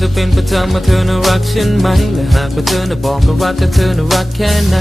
ทำว่าเธอน่ารักฉันไหม และหากว่าเธอน่ะบอกก็รักแต่เธอน่ารักแค่ไหน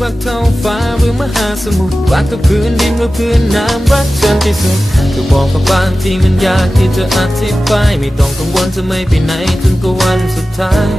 รักเท่าฟ้าหรือมหาสมุทร รักกับพื้นดินหรือพื้นน้ำรักฉันที่สุดเธอบอกว่าบางทีมันยากที่จะอธิบาย ไม่ต้องกังวลจะไม่ไปไหนจนกว่าวันสุดท้าย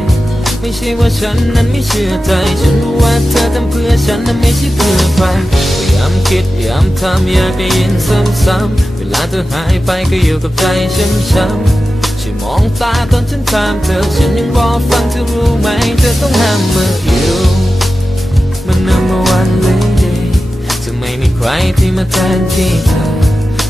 ไม่ใช่ว่าฉันนั้นไม่เชื่อใจ ฉันรู้ว่าเธอทำเพื่อฉันนั้นไม่ใช่เพื่อใครพยายามคิดพยายามทำอยากได้ยินซ้ำๆเวลาเธอหายไปก็อยู่กับใจช้ำๆ ช่วยมองตาตอนฉันถามเธอ ฉันยังรอฟังเธอรู้ไหม เธอต้องห้ามเมื่ออยู่มัน number one lady จะไม่มีใครที่มาแทนที่เธอ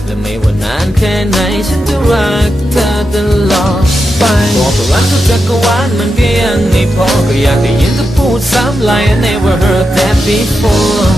และไม่ว่านานแค่ไหน ฉันจะรักเธอตลอดไปบอกว่ารักทุกจักรวาลมันก็ยังไม่พอ ก็อยากได้ยินเธอพูดซ้ำ like I never heard that before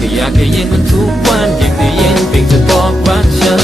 ก็อยากได้ยินมันทุกวันอยากได้ยินเพียงจะบอกรักฉัน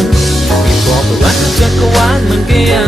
ไม่บอกว่ารักทุกจักรวาลมันก็ยัง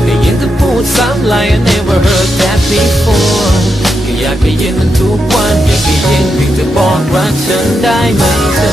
ากได้ยินเธอพูดซ้ำลาย I never heard that before ก็อยากได้ยินมันทุกวันอยากได้ยินเพียงเธอบอกรักฉันได้ไหมเธอ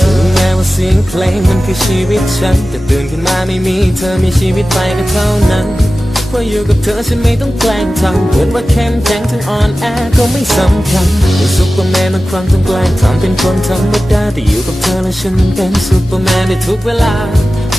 ถึงแม้ว่าเสียงเพลงมันคือชีวิตฉัน แต่ตื่นขึ้นมาไม่มีเธอมีชีวิตไปก็เท่านั้น เพราะอยู่กับเธอฉันไม่ต้องแกล้งทำเหมือนว่าเข้มแข็งถึงอ่อนแอก็ไม่สำคัญเป็นซุปเปอร์แมนบางครั้งต้องแกล้งทำเป็นคนธรรมดาแต่อยู่กับเธอแล้วฉันเป็นซุปเปอร์แมนในทุกเวลา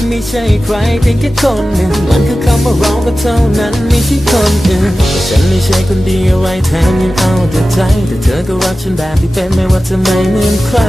ไม่ใช่ใครเพียงแค่คนหนึ่งมันคือคำว่าเราก็เท่านั้นไม่ใช่คนอื่นแต่ฉันไม่ใช่คนดีอะไรแถมยังเอาแต่ใจ แต่เธอก็รักฉันแบบที่เป็นไม่ว่าจะไม่เหมือนใคร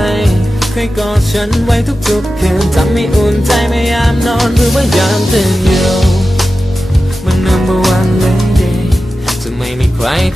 เคยกอดฉันไว้ทุกๆคืนทำให้อุ่นใจไม่ยามนอนหรือว่ายามตื่นอยู่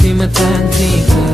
ที่มาแทนที่เธอ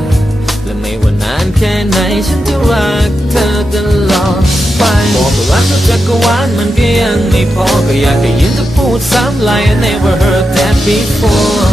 และไม่ว่านานแค่ไหนฉันจะรักเธอตลอดไปบอกว่ารักทุกจักรวาลมันก็ยังไม่พอก็อยากได้ยินเธอพูดซ้ำ like I never heard that before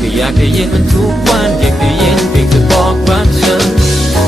ก็อยากได้ยินมันทุกวันอยากได้ยินเพียงจะบอกรักฉัน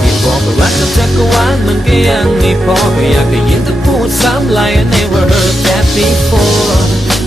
ที่บอกว่ารักกับจักรวาลมันก็ยังไม่พอก็อยากได้ยินเธอพูดซ้ำ like I never heard that before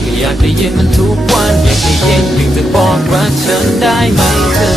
ก็อยากได้ยินมันทุกวันอยากได้ยินเพียงจะบอกรักฉันได้ไหมเธอ